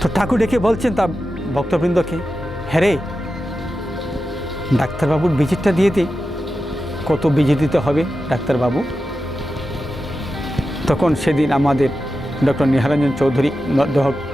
তো ঠাকুর ডেকে বলছেন তা ভক্তবৃন্দকে হ্যাঁ ডাক্তারবাবুর ভিজিটটা দিয়ে দিই কত ভিজিট দিতে হবে ডাক্তারবাবু? তখন সেদিন আমাদের ডক্টর নিহারঞ্জন চৌধুরী,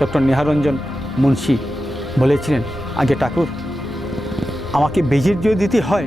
ডক্টর নিহারঞ্জন মুন্সি বলেছিলেন, আগে ঠাকুর, আমাকে ভিজিট যদি দিতে হয়,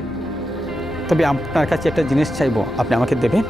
তবে আপনার কাছে একটা জিনিস চাইব, আপনি আমাকে দেবেন?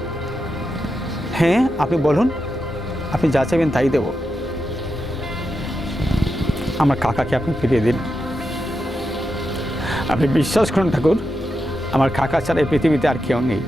হ্যাঁ আপনি বলুন, আপনি যা চাইবেন তাই দেব। আমার কাকাকে আপনি ফিরিয়ে দিন। আপনি বিশ্বাস করুন ঠাকুর, আমার কাকা ছাড়া এই পৃথিবীতে আর কেউ নেই।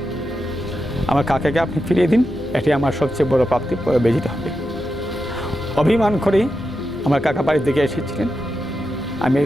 আমার কাকাকে আপনি ফিরিয়ে দিন, এটি আমার সবচেয়ে বড় প্রাপ্তি বেজিত হবে। অভিমান করে আমার কাকা বাড়ি থেকে এসেছিলেন। আমি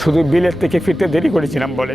শুধু বিলের থেকে ফিরতে দেরি করেছিলাম বলে।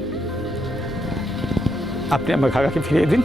আপনি আমার কাকাকে ফিরিয়ে দিন,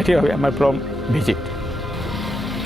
এটি হবে আমার প্রম ভিজিট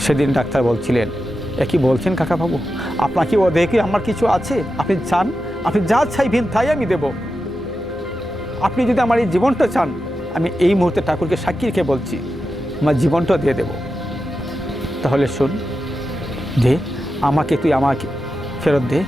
সেদিন ডাক্তার বলছিলেন একই বলছেন কাকাবাবু? আপনাকে ও দেখে আমার কিছু আছে? আপনি চান? আপনি যা চাইবেন তাই আমি দেব। আপনি যদি আমার এই জীবনটা চান, আমি এই মুহূর্তে ঠাকুরকে সাক্ষী রেখে বলছি, আমার জীবনটা দিয়ে দেব। তাহলে শোন, দে, আমাকে তুই আমাকে ফেরত দে।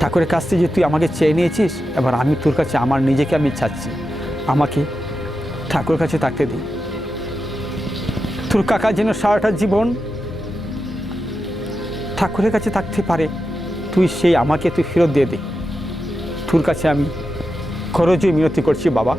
ঠাকুরের কাছ থেকে যে তুই আমাকে চেয়ে নিয়েছিস, এবার আমি তোর কাছে আমার নিজেকে আমি চাচ্ছি। আমাকে ঠাকুরের কাছে থাকতে দিই তোর কাকা যেন সারাটা জীবন ঠাকুরের কাছে থাকতে পারে, তুই সেই আমাকে তুই ফেরত দিয়ে দে। তোর কাছে আমি খরচে মিনতি করছি, বাবা।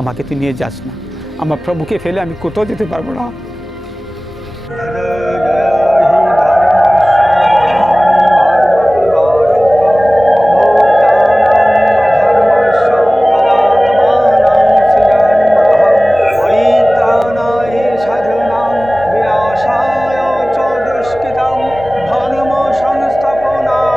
আমাকে তুই নিয়ে যাস না। আমার প্রভুকে ফেলে আমি কোথাও যেতে পারব না।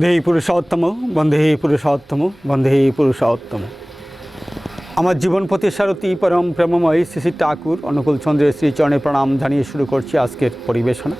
বন্ধে পুরুষোত্তম বন্ধে পুরুষোত্তম বন্ধে পুরুষোত্তম। আমার জীবন প্রতি সারথী পরম প্রেমময় শ্রী শ্রী ঠাকুর, অনুকূল চন্দ্রের শ্রীচরণে প্রণাম জানিয়ে শুরু করছি আজকের পরিবেশনা।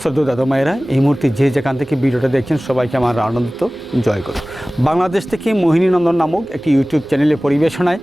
শ্রদ্ধ দাদা মায়েরা, এই মুহূর্তে যে যেখান থেকে ভিডিওটা দেখছেন, সবাইকে আমার আনন্দিত, জয় করো। বাংলাদেশ থেকে মোহিনী নন্দন নামক একটি ইউটিউব চ্যানেলে পরিবেশনায়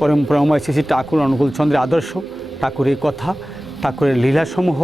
পরম প্রেমময় শ্রী শ্রী ঠাকুর, অনুকূল চন্দ্রের আদর্শ, ঠাকুরের কথা, ঠাকুরের লীলাসমূহ,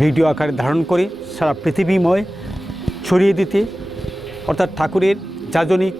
ভিডিও আকারে ধারণ করে সারা পৃথিবীময় ছড়িয়ে দিতে। অর্থাৎ ঠাকুরের যাজনিক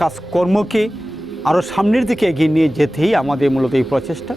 কাজকর্মকে আরও সামনের দিকে এগিয়ে নিয়ে যেতেই আমাদের মূলত এই প্রচেষ্টা।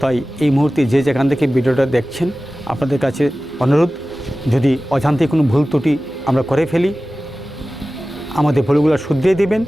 তাই এই মুহূর্তে যে যেখান থেকে ভিডিওটা দেখছেন, আপনাদের কাছে অনুরোধ, যদি অজান্তে কোনো ভুল ত্রুটি আমরা করে ফেলি, আমাদের ভুলগুলো শুধরিয়ে দেবেন,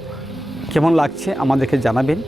কেমন লাগছে আমাদেরকে জানাবেন।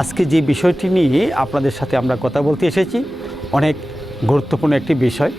আজকে যে বিষয়টি নিয়ে আপনাদের সাথে আমরা কথা বলতে এসেছি, অনেক গুরুত্বপূর্ণ একটি বিষয়।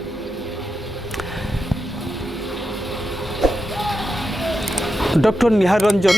ডক্টর নিহার রঞ্জন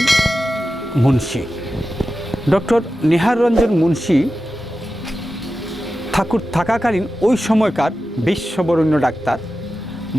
মুন্সি। ডক্টর নিহার রঞ্জন মুন্সি ঠাকুর থাকাকালীন ওই সময়কার বিশ্ববরণ্য ডাক্তার।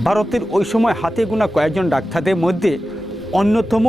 ভারতের ওই সময় হাতে গোনা কয়েকজন ডাক্তারদের মধ্যে অন্যতম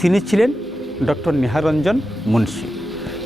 তিনি ছিলেন ডক্টর নিহারঞ্জন মুন্সি।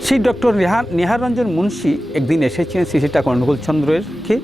সেই ডক্টর নিহার নিহারঞ্জন মুন্সি একদিন এসেছিলেন ঠাকুর অনুকূল চন্দ্রকে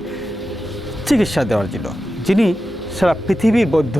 চিকিৎসা দেওয়ার জন্য। যিনি সারা পৃথিবীর বৌদ্ধ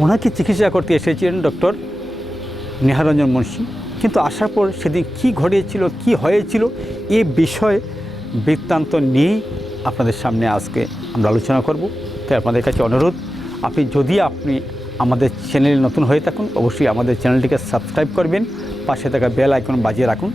ওনাকে চিকিৎসা করতে এসেছিলেন ডক্টর নেহারঞ্জন মুন্সি। কিন্তু আসার পর সেদিন কি ঘটেছিল, কি হয়েছিল, এ বিষয়ে বৃত্তান্ত নিয়েই আপনাদের সামনে আজকে আমরা আলোচনা করব। তাই আপনাদের কাছে অনুরোধ, আপনি যদি আপনি আমাদের চ্যানেলে নতুন হয়ে থাকুন, অবশ্যই আমাদের চ্যানেলটিকে সাবস্ক্রাইব করবেন, পাশে থাকা বেল আইকন বাজিয়ে রাখুন।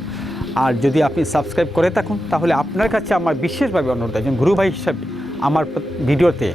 আর যদি আপনি সাবস্ক্রাইব করে থাকুন, তাহলে আপনার কাছে আমার বিশেষভাবে অনুরোধ, একজন গুরু ভাই হিসাবে আমার ভিডিওতে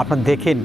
আপনার দেখেন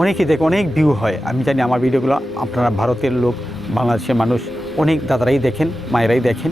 অনেকেই দেখে অনেক ভিউ হয়। আমি জানি আমার ভিডিওগুলো আপনারা ভারতের লোক, বাংলাদেশের মানুষ, অনেক দাদারাই দেখেন, মায়েরাই দেখেন।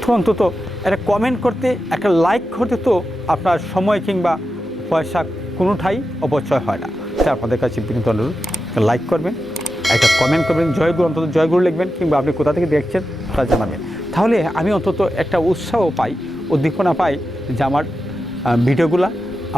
তো অন্তত একটা কমেন্ট করতে, একটা লাইক করতে তো আপনার সময় কিংবা পয়সা কোনোটাই অপচয় হয় না। তাই আপনাদের কাছে অনুরোধ লাইক করবেন, একটা কমেন্ট করবেন, জয়গুরু, অন্তত জয়গুরু লিখবেন কিংবা আপনি কোথা থেকে দেখছেন তা জানাবেন। তাহলে আমি অন্তত একটা উৎসাহ পাই, উদ্দীপনা পাই যে আমার ভিডিওগুলো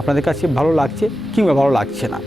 আপনাদের কাছে ভালো লাগছে কিংবা ভালো লাগছে না।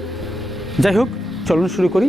যাই হোক, চলুন শুরু করি।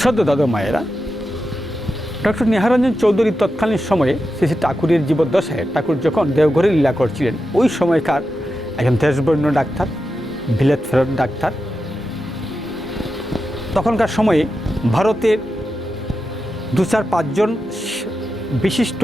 সদ্য দাদা মায়েরা, ডক্টর নেহারঞ্জন চৌধুরী তৎকালীন সময়ে শ্রী ঠাকুরের জীবদ্দশায় ঠাকুর যখন দেওঘরে লীলা করছিলেন, ওই সময়কার একজন দেশবর্ণ ডাক্তার বিলেত ফেরত ডাক্তার। তখনকার সময়ে ভারতের দু চার পাঁচজন বিশিষ্ট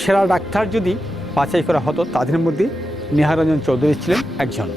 সেরা ডাক্তার যদি বাছাই করা হতো, তাদের মধ্যে নেহারঞ্জন চৌধুরী ছিলেন একজন।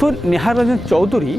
তো নেহারঞ্জন চৌধুরী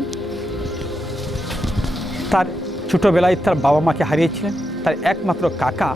তার ছোটোবেলায় তার বাবা মাকে হারিয়েছিলেন। তার একমাত্র কাকা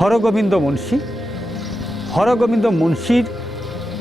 হরগোবিন্দ মুন্সী। হরগোবিন্দ মুন্সির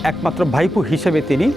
একমাত্র ভাইপু হিসেবে তিনি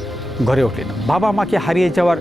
গড়ে ওঠেন। বাবা মাকে হারিয়ে যাওয়ার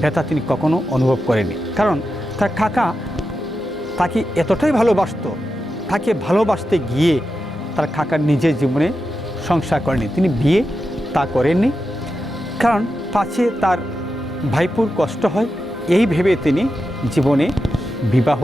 ব্যথা তিনি কখনো অনুভব করেনি কারণ তার কাকা তাকে এতটাই ভালোবাসতো, তাকে ভালোবাসতে গিয়ে তার কাকা নিজের জীবনে সংসার করেনি তিনি বিয়ে তা করেননি। কারণ পাছে তার ভাইপুর কষ্ট হয়। এই ভেবে তিনি জীবনে বিবাহ,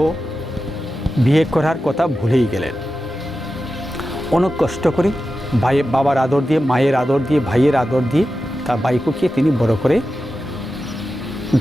বিয়ে করার কথা ভুলেই গেলেন। অনেক কষ্ট করে ভাই, বাবার আদর দিয়ে, মায়ের আদর দিয়ে, ভাইয়ের আদর দিয়ে তার বাইকুকে তিনি বড় করে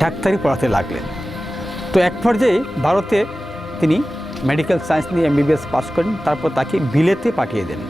ডাক্তারি পড়াতে লাগলেন। তো এক পর্যায়ে ভারতে তিনি মেডিকেল সায়েন্স নিয়ে এমবিবিএস পাস করেন, তারপর তাকে বিলেতে পাঠিয়ে দেন।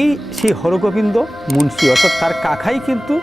এই সেই হরগোবিন্দ মুন্সি, অর্থাৎ তার কাকাই কিন্তু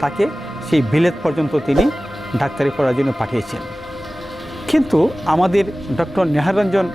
তাকে সেই বিলেত পর্যন্ত তিনি ডাক্তারি পড়ার জন্য পাঠিয়েছেন। কিন্তু আমাদের ডক্টর নেহারঞ্জন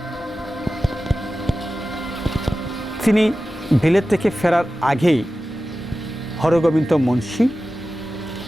তিনি বিলেত থেকে ফেরার আগেই হরগোবিন্দ মুন্সি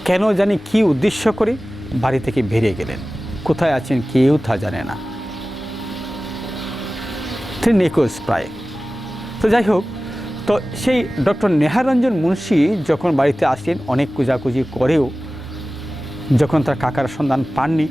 কেন জানি কি উদ্দেশ্য করে বাড়ি থেকে বেরিয়ে গেলেন। কোথায় আছেন কেউ তা জানে না। তিনি নিখোঁজ প্রায়। তো যাই হোক তো সেই ডক্টর নেহারঞ্জন মুন্সি যখন বাড়িতে আসলেন অনেক কুজাকুজি করেও যখন তার কাকার সন্ধান পাননি,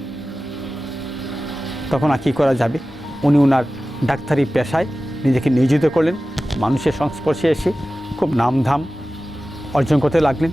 তখন আর কী করা যাবে? উনি ওনার ডাক্তারি পেশায় নিজেকে নিয়োজিত করলেন, মানুষের সংস্পর্শে এসে খুব নামধাম অর্জন করতে লাগলেন।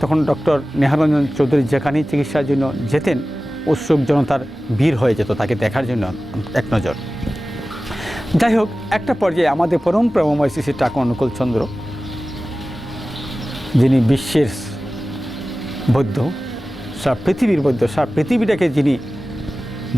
তখন ডক্টর নেহারঞ্জন চৌধুরী যেখানেই চিকিৎসার জন্য যেতেন, উৎসুক জনতার ভিড় হয়ে যেত তাকে দেখার জন্য এক নজর। যাই হোক একটা পর্যায়ে আমাদের পরম প্রেমময় শ্রী শ্রী ঠাকুর অনুকূল চন্দ্র, যিনি বিশ্বের বৈদ্য, সারা পৃথিবীর বৈদ্য, সারা পৃথিবীটাকে যিনি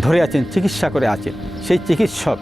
ধরে আছেন, চিকিৎসা করে আছেন, সেই চিকিৎসক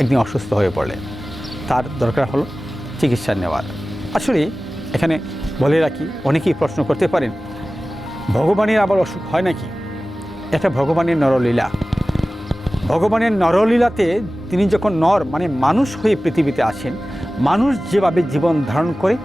একদিন অসুস্থ হয়ে পড়লেন। তার দরকার হলো চিকিৎসা নেওয়ার। আসলে এখানে বলে রাখি, অনেকেই প্রশ্ন করতে পারেন, ভগবানের আবার অসুখ হয় নাকি? এটা ভগবানের নরলীলা। ভগবানের নরলীলাতে তিনি যখন নর মানে মানুষ হয়ে পৃথিবীতে আসেন, মানুষ যেভাবে জীবন ধারণ করে,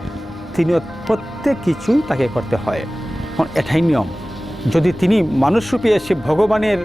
তিনিও প্রত্যেক কিছুই তাকে করতে হয়। এখন এটাই নিয়ম। যদি তিনি মানুষরূপে এসে ভগবানের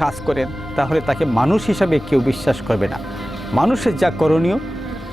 কাজ করেন, তাহলে তাকে মানুষ হিসাবে কেউ বিশ্বাস করবে না। মানুষের যা করণীয়,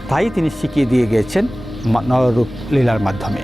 তাই তিনি শিখিয়ে দিয়ে গিয়েছেন নররূপ লীলার মাধ্যমে।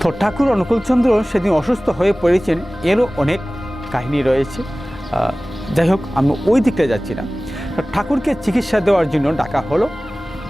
তো ঠাকুর অনুকূলচন্দ্র সেদিন অসুস্থ হয়ে পড়েছেন, এরও অনেক কাহিনী রয়েছে। যাই হোক, আমি ওই দিকটা যাচ্ছি না। ঠাকুরকে চিকিৎসা দেওয়ার জন্য ডাকা হলো।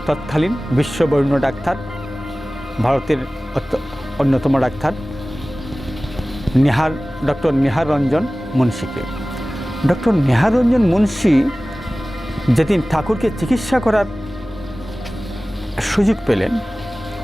তৎকালীন বিশ্ববর্ণ ডাক্তার, ভারতের অন্যতম ডাক্তার, নিহার, ডক্টর নিহার রঞ্জন মুন্সিকে। ডক্টর নিহার রঞ্জন মুন্সি যেদিন ঠাকুরকে চিকিৎসা করার সুযোগ পেলেন,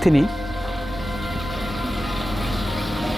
তিনি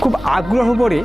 খুব আগ্রহ করে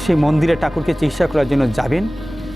সেই মন্দিরে ঠাকুরকে চিকিৎসা করার জন্য যাবেন।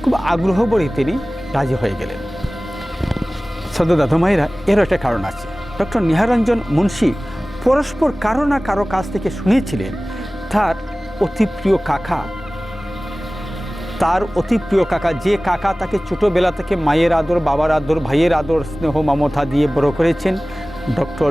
খুব আগ্রহ ভরে তিনি রাজি হয়ে গেলেন। সদ্য দাদুমাইরা এরও একটা কারণ আছে। ডক্টর নিহারঞ্জন মুন্সি পরস্পর কারও না কারও কাছ থেকে শুনেছিলেন, তার অতি প্রিয় কাকা, তার অতি প্রিয় কাকা, যে কাকা তাকে ছোটোবেলা থেকে মায়ের আদর, বাবার আদর, ভাইয়ের আদর, স্নেহ, মমতা দিয়ে বড় করেছেন, ডক্টর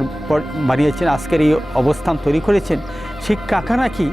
বানিয়েছেন, আজকের এই অবস্থান তৈরি করেছেন, সেই কাকা নাকি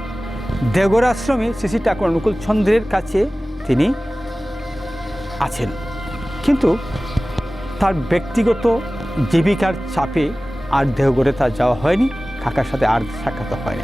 দেগর আশ্রমে শ্রী ঠাকুর অনুকূল চন্দ্রের কাছে তিনি আছেন। কিন্তু তার ব্যক্তিগত জীবিকার চাপে আর দেওঘরে তার যাওয়া হয়নি, কাকার সাথে আর সাক্ষাৎ হয়নি।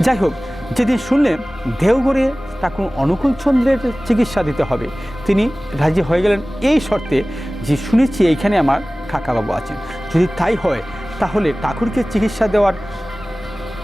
যাই হোক, যেদিন শুনলেন দেওঘরে ঠাকুর অনুকূল চন্দ্রের চিকিৎসা দিতে হবে, তিনি রাজি হয়ে গেলেন এই শর্তে যে, শুনেছি এইখানে আমার কাকাবাবু আছেন। যদি তাই হয়, তাহলে ঠাকুরকে চিকিৎসা দেওয়ার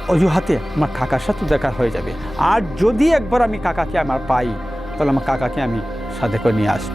অজুহাতে আমার কাকার সাথে দেখা হয়ে যাবে। আর যদি একবার আমি কাকাকে আমার পাই, তাহলে আমার কাকাকে আমি সাথে করে নিয়ে আসব।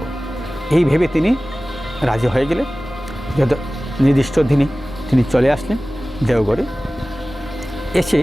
এই ভেবে তিনি রাজি হয়ে গেলেন। যত নির্দিষ্ট দিনে তিনি চলে আসলেন দেওগড়ে এসে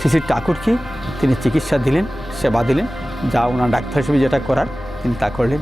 শ্রী ঠাকুরকে তিনি চিকিৎসা দিলেন, সেবা দিলেন, যা ওনার ডাক্তার হিসেবে যেটা করার তিনি তা করলেন।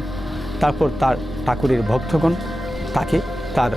তারপর তার ঠাকুরের ভক্তগণ তাকে তার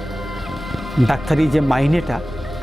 ডাক্তারি যে মাইনেটা,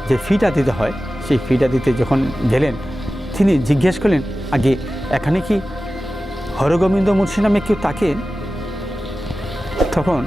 যে ফিটা দিতে হয়, সেই ফিটা দিতে যখন গেলেন, তিনি জিজ্ঞেস করলেন, আগে এখানে কি হরগোবিন্দ মুন্সি নামে কেউ তাকেন? তখন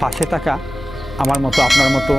পাশে থাকা আমার মতো, আপনার মতো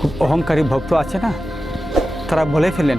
খুব অহংকারী ভক্ত আছে না? তারা বলে ফেলেন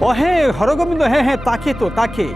ও হ্যাঁ হরগোবিন্দ হ্যাঁ হ্যাঁ তাকে তো, তাকে।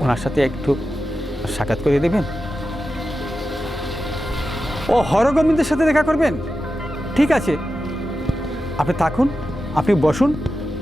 ওনার সাথে একটু সাক্ষাৎ করে দেবেন? ও, হরগোবিন্দের সাথে দেখা করবেন? ঠিক আছে। আপনি থাকুন, আপনি বসুন,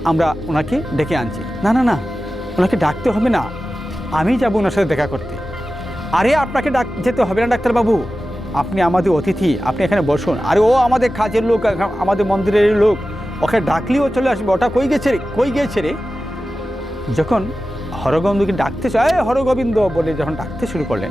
আমরা ওনাকে ডেকে আনছি। না না না, ওনাকে ডাকতে হবে না। আমি যাব ওনার সাথে দেখা করতে। আরে, আপনাকে ডাক, যেতে হবে না, ডাক্তারবাবু। আপনি আমাদের অতিথি, আপনি এখানে বসুন। আরে, ও আমাদের কাজের লোক, আমাদের মন্দিরের লোক। ওকে ডাকলেও চলে আসবে। ওটা কই গেছে রে? কই গিয়েছে রে? যখন হরগোবিন্দকে ডাকতে চায় হরগোবিন্দ বলে যখন ডাকতে শুরু করলেন,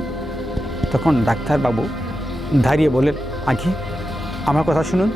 তখন ডাক্তারবাবু দাঁড়িয়ে বলেন আগে আমার কথা শুনুন।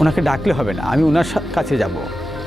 ওনাকে ডাকলে হবে না। আমি ওনার কাছে যাব।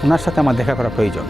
ওনার সাথে আমার দেখা করা প্রয়োজন।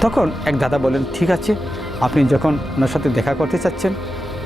তখন এক দাদা বলেন ঠিক আছে। আপনি যখন ওনার সাথে দেখা করতে চাচ্ছেন,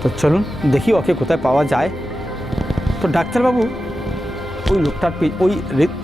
তো চলুন দেখি ওকে কোথায় পাওয়া যায়। তো ডাক্তারবাবু, ওই লোকটার ওই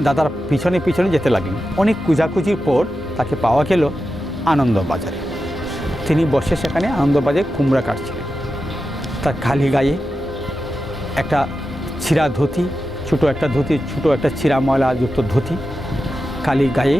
দাদার পিছনে পিছনে যেতে লাগলেন। অনেক কুজাকুজির পর তাকে পাওয়া গেল আনন্দবাজারে। তিনি বসে সেখানে আনন্দবাজারে কুমড়া কাটছিলেন। তার খালি গায়ে একটা ছিঁড়া ধুতি, ছোটো একটা ধুতি, ছোটো একটা ছিঁড়া ময়লাযুক্ত ধুতি কালি গায়ে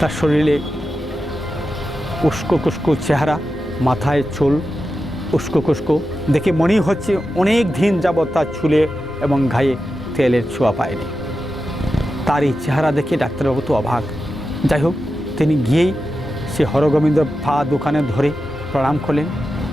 তার শরীরে উস্কো কুস্কো চেহারা, মাথায় চুল, উস্কো কুস্কো। দেখে মনেই হচ্ছে অনেক দিন যাবৎ তার চুলে এবং গায়ে তেলের ছোঁয়া পায়নি। তার এই চেহারা দেখে ডাক্তারবাবু তো অবাক। যাই হোক, তিনি গিয়েই সে হরগোবিন্দ পা দোকানে ধরে প্রণাম করলেন।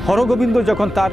হরগোবিন্দ যখন তার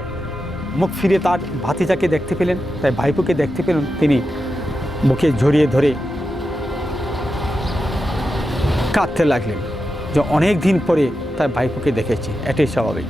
মুখ ফিরে তার ভাতিজাকে দেখতে পেলেন তাই ভাইপোকে দেখতে পেলেন, তিনি মুখে ঝরিয়ে ধরে কাঁদতে লাগলেন। যে অনেক দিন পরে তার ভাইপোকে দেখেছি, এটাই স্বাভাবিক।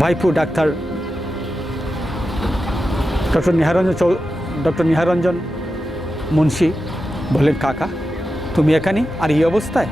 ভাইপো ডাক্তার ডক্টর নিহারঞ্জন চৌ ডক্টর নিহারঞ্জন মুন্সি বললেন কাকা, তুমি এখানে? আর এই অবস্থায়?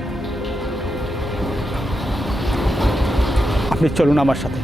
আপনি চলুন আমার সাথে।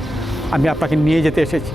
আমি আপনাকে নিয়ে যেতে এসেছি।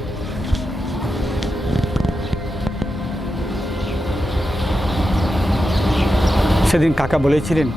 সেদিন কাকা বলেছিলেন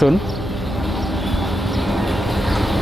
শোন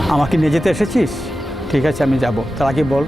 আমাকে নিয়ে যেতে এসেছিস? ঠিক আছে, আমি যাব। তার আগে বল,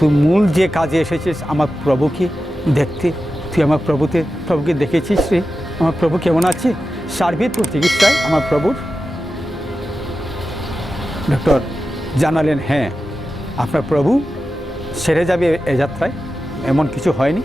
তুই মূল যে কাজে এসেছিস, আমার প্রভুকে দেখতে। তুই আমার প্রভুতে, প্রভুকে দেখেছিস রে? আমার প্রভু কেমন আছে? সার্বিক চিকিৎসায় আমার প্রভুর। ডক্টর জানালেন হ্যাঁ আপনার প্রভু সেরে যাবে এ যাত্রায়। এমন কিছু হয়নি।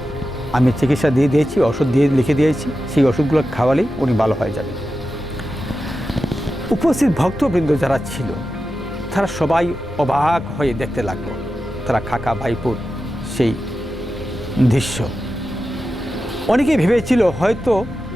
আমি চিকিৎসা দিয়ে দিয়েছি, ওষুধ দিয়ে লিখে দিয়েছি। সেই ওষুধগুলো খাওয়ালেই উনি ভালো হয়ে যাবেন। উপস্থিত ভক্তবৃন্দ যারা ছিল, তারা সবাই অবাক হয়ে দেখতে লাগল। তারা খাকা ভাইপুর সেই দৃশ্য। অনেকে ভেবেছিল হয়তো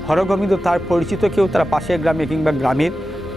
হরগোবিন্দ তার পরিচিত কেউ তারা পাশের গ্রামে কিংবা গ্রামের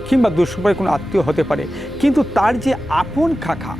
কিংবা দুঃসময় কোনো আত্মীয় হতে পারে, কিন্তু তার যে আপন খাখা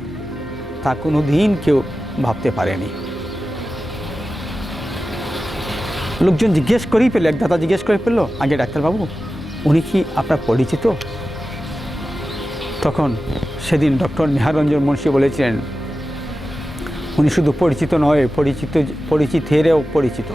তা কোনো দিন কেউ ভাবতে পারেনি। লোকজন জিজ্ঞেস করেই পেল, এক দাদা জিজ্ঞেস করে পেল, আগে ডাক্তারবাবু, উনি কি আপনার পরিচিত? তখন সেদিন ডক্টর নিহারঞ্জন মুন্সি বলেছিলেন, উনি শুধু পরিচিত নয়, পরিচিত, পরিচিতেরও পরিচিত।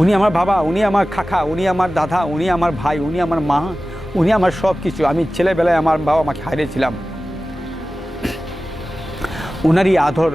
উনি আমার বাবা, উনি আমার খাখা উনি আমার দাদা, উনি আমার ভাই, উনি আমার মা, উনি আমার সব কিছু আমি ছেলেবেলায় আমার বাবা মাকে হারিয়েছিলাম। ওনারই আদর,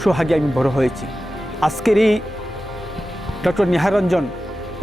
সোহাগে আমি বড় হয়েছি। আজকের এই ডক্টর নিহারঞ্জন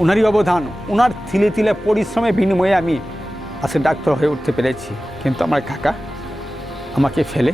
ওনারই অবদান ওনার থিলে থিলে পরিশ্রমের বিনিময়ে আমি আজকে ডাক্তার হয়ে উঠতে পেরেছি, কিন্তু আমার কাকা আমাকে ফেলে,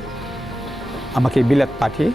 আমাকে বিলাত পাঠিয়ে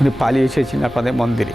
উনি পালিয়ে এসেছেন আপনাদের মন্দিরে।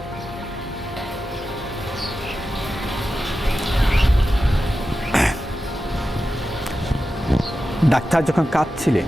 ডাক্তার যখন কাঁদছিলেন,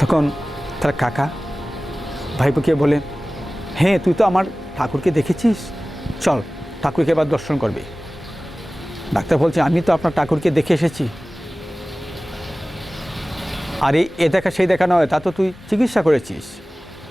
তখন তার কাকা ভাইপোকে বলেন হ্যাঁ তুই তো আমার ঠাকুরকে দেখেছিস, চল, ঠাকুরকে এবার দর্শন করবে। ডাক্তার বলছে, আমি তো আপনার ঠাকুরকে দেখে এসেছি। আর এ দেখা সেই দেখা নয়, তা তো তুই চিকিৎসা করেছিস।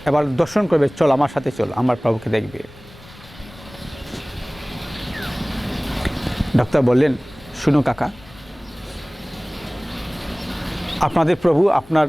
এবার দর্শন করবে, চল আমার সাথে চল, আমার প্রভুকে দেখবে। ডাক্তার বললেন, শুনো কাকা, আপনাদের প্রভু, আপনার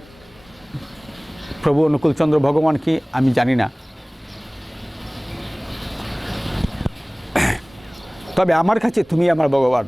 প্রভু অনুকূলচন্দ্র ভগবান কি? আমি জানি না। তবে আমার কাছে তুমি আমার ভগবান।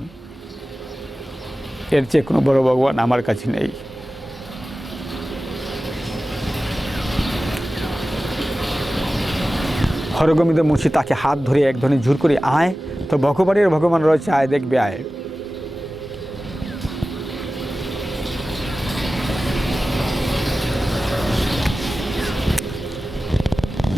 এর চেয়ে কোনো বড় ভগবান আমার কাছে নেই। হরগোবিন্দ মুন্সি তাকে হাত ধরে এক ধরনের ঝুর করে আয়, তো ভগবানের ভগবান রয়েছে, আয় দেখবে, আয়।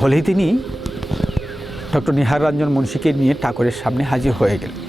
বলেই তিনি ডক্টর নিহার রঞ্জন মুন্সিকে নিয়ে ঠাকুরের সামনে হাজির হয়ে গেলেন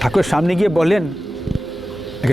ঠাকুরের সামনে গিয়ে বলেন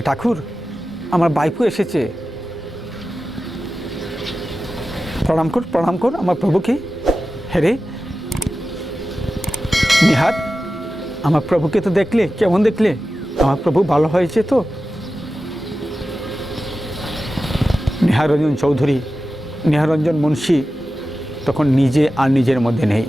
ঠাকুর, আমার বাইপু এসেছে। প্রণাম কর প্রণাম কর, আমার প্রভুকে। হেরে নিহার, আমার প্রভুকে তো দেখলে, কেমন দেখলে? আমার প্রভু ভালো হয়েছে তো? নিহারঞ্জন চৌধুরী নিহারঞ্জন মুন্সি তখন নিজে আর নিজের মধ্যে নেই।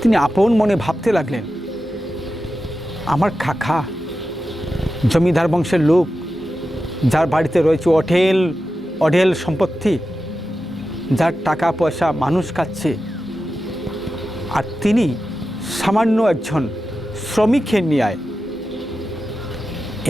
তিনি আপন মনে ভাবতে লাগলেন, আমার খাখা জমিদার বংশের লোক, যার বাড়িতে রয়েছে অঢেল অঢেল সম্পত্তি, যার টাকা পয়সা মানুষ খাচ্ছে আর তিনি সামান্য একজন শ্রমিকের নিয়ে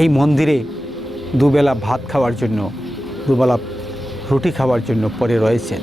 এই মন্দিরে দুবেলা ভাত খাওয়ার জন্য, দুবেলা রুটি খাওয়ার জন্য পরে রয়েছেন।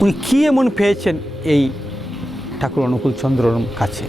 উনি কী এমন পেয়েছেন এই ঠাকুর অনুকূল চন্দ্রর কাছে।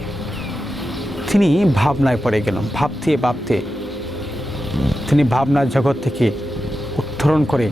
তিনি ভাবনায় পড়ে গেলেন, ভাবতে ভাবতে। তিনি ভাবনার জগৎ থেকে উত্তরণ করে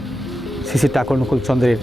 শ্রী ঠাকুর অনুকূল চন্দ্রের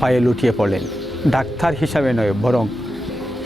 পায়ে লুটিয়ে পড়লেন। ডাক্তার হিসাবে নয়, বরং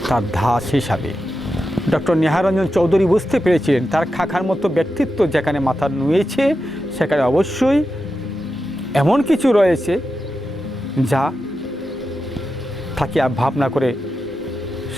তার দাস হিসাবে। ডক্টর নেহারঞ্জন চৌধুরী বুঝতে পেরেছিলেন, তার খাখার মতো ব্যক্তিত্ব যেখানে মাথা নুয়েছে, সেখানে অবশ্যই এমন কিছু রয়েছে যা তাকে আর ভাবনা করে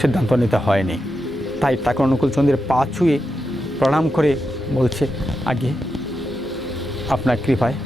সিদ্ধান্ত নিতে হয়নি। তাই ঠাকুর অনুকূল চন্দ্রের পা ছুঁয়ে প্রণাম করে বলছে, আগে আপনার কৃপায়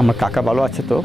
আমার কাকা ভালো আছে তো?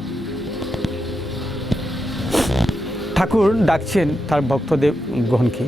ঠাকুর ডাকছেন তার ভক্তদেব গ্রহণকে।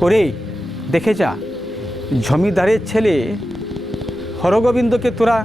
করে, দেখে যা, জমিদারের ছেলে হরগোবিন্দকে তোরা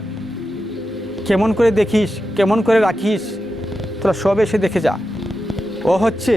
কেমন করে দেখিস, কেমন করে রাখিস, তোরা সব এসে দেখে যা। ও হচ্ছে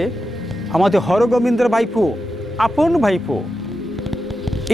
আমাদের হরগোবিন্দের ভাইপো, আপন ভাইপো।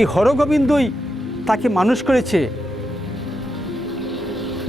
এই হরগোবিন্দই তাকে মানুষ করেছে।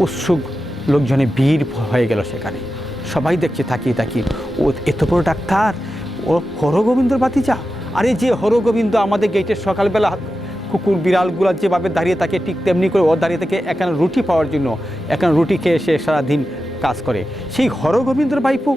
উৎসুক লোকজনে ভিড় হয়ে গেল সেখানে। সবাই দেখছে, তাকিয়ে তাকিয়ে। ও এত বড় ডাক্তার, ও হরগোবিন্দর বাতিজা আরে যে হরগোবিন্দ আমাদের গেটের সকালবেলা কুকুর, বিড়ালগুলো যেভাবে দাঁড়িয়ে থাকে, ঠিক তেমনি করে ও দাঁড়িয়ে থাকে এখানে রুটি পাওয়ার জন্য। এখানে রুটি খেয়ে সে সারাদিন কাজ করে। সেই হরগোবিন্দর বাইপু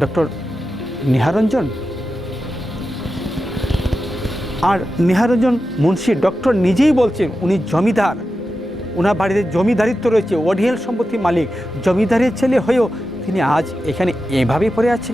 ডক্টর নিহারঞ্জন? আর নিহারঞ্জন মুন্সি, ডক্টর নিজেই বলছেন উনি জমিদার। ওনার বাড়িতে জমিদারিত্ব রয়েছে অঢেল সম্পত্তি মালিক। জমিদারের ছেলে হয়েও তিনি আজ এখানে এভাবে পড়ে আছে।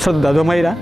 সব দাদুমাইরা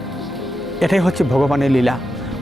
এটাই হচ্ছে ভগবানের লীলা।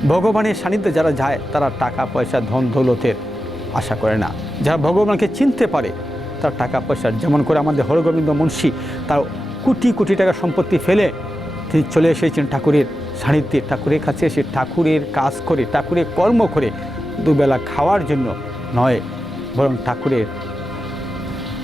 ভগবানের সান্নিধ্যে যারা যায়, তারা টাকা, পয়সা, ধন, দৌলতের আশা করে না। যারা ভগবানকে চিনতে পারে তার টাকা পয়সা, যেমন করে আমাদের হরগোবিন্দ মুন্সি তার কোটি কোটি টাকা সম্পত্তি ফেলে তিনি চলে এসেছেন ঠাকুরের সান্নিধ্যে। ঠাকুরের কাছে এসে ঠাকুরের কাজ করে, ঠাকুরের কর্ম করে দুবেলা খাওয়ার জন্য নয়, বরং ঠাকুরের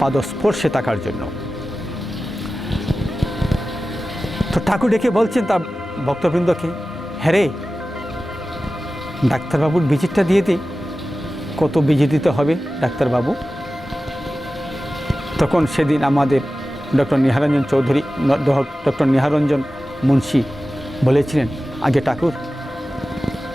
পাদস্পর্শে থাকার জন্য। তো ঠাকুর ডেকে বলছেন তার ভক্তবৃন্দকে হ্যাঁ রে, ডাক্তারবাবুর ভিজিটটা দিয়ে দিই কত ভিজিট দিতে হবে ডাক্তারবাবু? তখন সেদিন আমাদের ডক্টর নিহারঞ্জন চৌধুরী, ডক্টর নিহারঞ্জন মুন্সি বলেছিলেন, আগে ঠাকুর,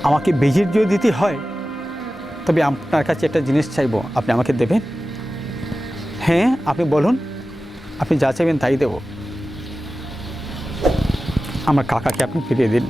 আমাকে ভিজিট যদি দিতে হয়, তবে আপনার কাছে একটা জিনিস চাইব, আপনি আমাকে দেবেন? হ্যাঁ আপনি বলুন, আপনি যা চাইবেন তাই দেবো। আমার কাকাকে আপনি ফিরিয়ে দিন।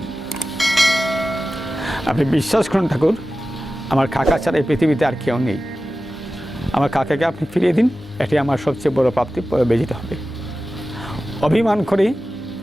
আপনি বিশ্বাস করুন ঠাকুর, আমার কাকা ছাড়া এই পৃথিবীতে আর কেউ নেই। আমার কাকাকে আপনি ফিরিয়ে দিন। এটি আমার সবচেয়ে বড় প্রাপ্তি, পরে বেজিতে হবে। অভিমান করে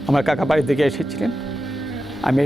আমার কাকা বাড়ি থেকে এসেছিলেন। আমি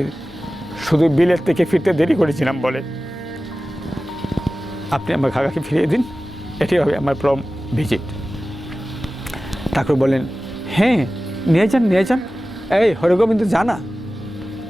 শুধু বিলের থেকে ফিরতে দেরি করেছিলাম বলে। আপনি আমার কাকাকে ফিরিয়ে দিন, এটি হবে আমার প্রম ভিজিট। ঠাকুর বলেন হ্যাঁ নিয়ে যান নিয়ে যান। এই হরগোবিন্দ জানা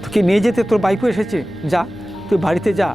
তোকে নিয়ে যেতে তোর বাইকও এসেছে। যা, তুই বাড়িতে যা।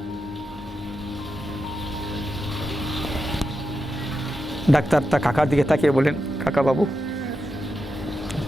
ডাক্তার তা কাকার দিকে তাকিয়ে বলেন কাকা বাবু,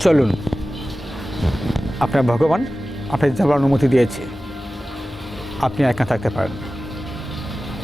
চলুন। আপনার ভগবান আপনার যাবার অনুমতি দিয়েছে। আপনি একা থাকতে পারেন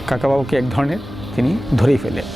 কাকাবাবুকে এক ধরনের তিনি ধরেই ফেলেন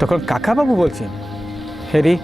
তখন কাকাবাবু বলছেন, হেরি,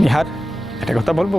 নিহার, একটা কথা বলব?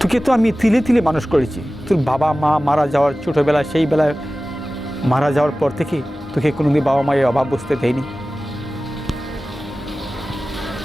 তোকে তো আমি তিলে তিলে মানুষ করেছি। তোর বাবা মা মারা যাওয়ার ছোটোবেলায় সেই বেলায় মারা যাওয়ার পর থেকে তোকে কোনোদিন বাবা মায়ের অভাব বুঝতে দেয়নি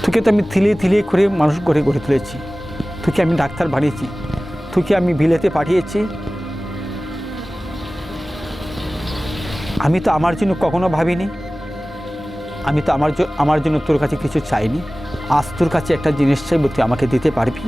তোকে তো আমি থিলিয়ে থিলিয়ে করে মানুষ গড়ে গড়ে তুলেছি। তোকে আমি ডাক্তার বানিয়েছি। তোকে আমি বিলেতে পাঠিয়েছি। আমি তো আমার জন্য কখনো ভাবিনি। আমি তো আমার আমার জন্য তোর কাছে কিছু চাইনি। আজ তোর কাছে একটা জিনিস চাইব, তুই আমাকে দিতে পারবি?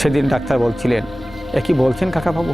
সেদিন ডাক্তার বলছিলেন একই বলছেন কাকা বাবু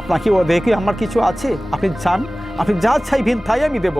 আপনাকে ও দেখে আমার কিছু আছে? আপনি চান আপনি যা চাইবেন তাই আমি দেব।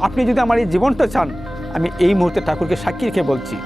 আপনি যদি আমার এই জীবনটা চান, আমি এই মুহূর্তে ঠাকুরকে সাক্ষী রেখে বলছি,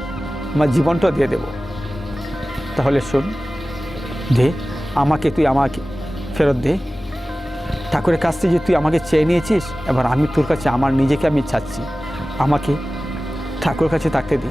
আমার জীবনটা দিয়ে দেব। তাহলে শোন, দে, আমাকে তুই আমাকে ফেরত দে। ঠাকুরের কাছ থেকে যে তুই আমাকে চেয়ে নিয়েছিস, এবার আমি তোর কাছে, আমার নিজেকে আমি চাচ্ছি। আমাকে ঠাকুরের কাছে থাকতে দে।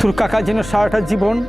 তোর কাকা যেন সারাটা জীবন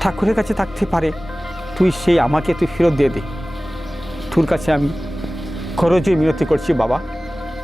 ঠাকুরের কাছে থাকতে পারে। তুই সেই আমাকে তুই ফেরত দিয়ে দে। তোর কাছে আমি খরচে মিনতি করছি, বাবা।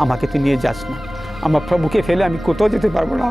আমাকে তুই নিয়ে যাস না। আমার প্রভুকে ফেলে আমি কোথাও যেতে পারব না।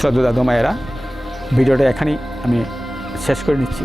সাধু দাদু মায়েরা, ভিডিওটা এখানেই আমি শেষ করে নিচ্ছি।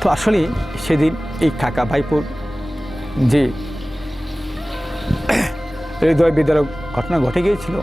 তো আসলে সেদিন এই কাকা ভাইপুর যে হৃদয় বিদারক ঘটনা ঘটে গিয়েছিল,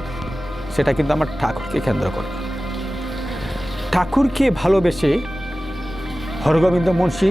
সেটা কিন্তু আমার ঠাকুরকে কেন্দ্র করে। ঠাকুরকে ভালোবেসে হরগোবিন্দ মুন্সী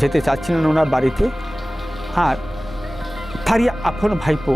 যেতে চাচ্ছিলেন ওনার বাড়িতে। আর তারই আপন ভাইপো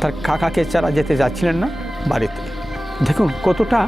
তার কাকাকে ছাড়া যেতে যাচ্ছিলেন না বাড়িতে। দেখুন কতটা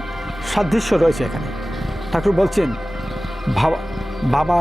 সাদৃশ্য রয়েছে এখানে। ঠাকুর বলছেন বাবা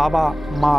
বাবা, মা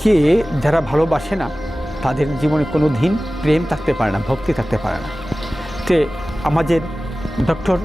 কে যারা ভালোবাসে না, তাদের জীবনে কোনো দিন প্রেম থাকতে পারে না, ভক্তি থাকতে পারে না। তে আমাদের ডক্টর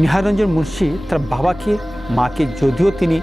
নিহারঞ্জন মুন্সি তার বাবাকে, মাকে, যদিও তিনি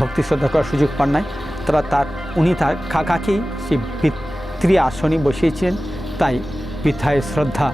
ভক্তি শ্রদ্ধা করার সুযোগ পান নাই, তারা তার, উনি তার কাকাকেই সে পিতৃ আসনে বসিয়েছিলেন, তাই পিতায় শ্রদ্ধা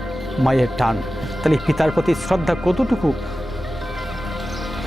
মায়ের টান। তাহলে পিতার প্রতি শ্রদ্ধা কতটুকু?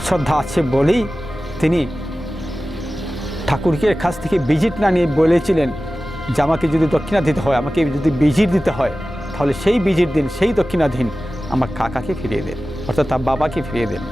শ্রদ্ধা আছে বলেই তিনি ঠাকুরকে কাছ থেকে বিজিট না নিয়ে বলেছিলেন যে আমাকে যদি দক্ষিণা দিতে হয়, আমাকে যদি ভিজিট দিতে হয়, তাহলে সেই ভিজিট দিন, সেই দক্ষিণাধীন আমার কাকাকে ফিরিয়ে দেন। অর্থাৎ তার বাবাকে ফিরিয়ে দেন।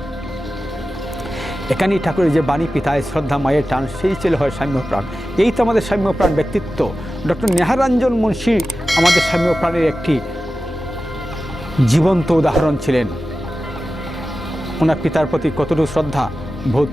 এখানেই ঠাকুরের যে বাণী পিতায় শ্রদ্ধা, মায়ের টান, সেই ছেলে হয় সাম্য প্রাণ এই তো আমাদের সাম্য প্রাণ ব্যক্তিত্ব। ডক্টর নেহারঞ্জন মুন্সি আমাদের সাম্য প্রাণের একটি জীবন্ত উদাহরণ ছিলেন। ওনার পিতার প্রতি কতটুকু শ্রদ্ধা? বোধ,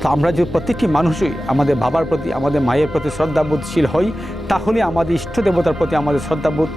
তো আমরা যদি প্রত্যেকটি মানুষই আমাদের বাবার প্রতি, আমাদের মায়ের প্রতি শ্রদ্ধাবোধশীল হই, তাহলে আমাদের ইষ্ট দেবতার প্রতি আমাদের শ্রদ্ধাবোধ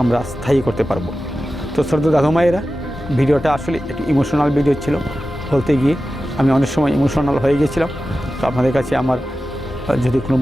আমরা স্থায়ী করতে পারব। তো শ্রদ্ধা দাদু মায়েরা ভিডিওটা আসলে একটু ইমোশনাল ভিডিও ছিল। বলতে গিয়ে আমি অনেক সময় ইমোশনাল হয়ে গেছিলাম। তো আপনাদের কাছে আমার যদি কোনো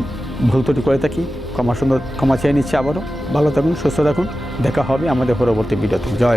ভুল ত্রুটি করে থাকি, ক্ষমা সুন্দর, ক্ষমা চেয়ে নিচ্ছি আবারও। ভালো থাকুন, সুস্থ থাকুন। দেখা হবে আমাদের পরবর্তী ভিডিওতে জয়।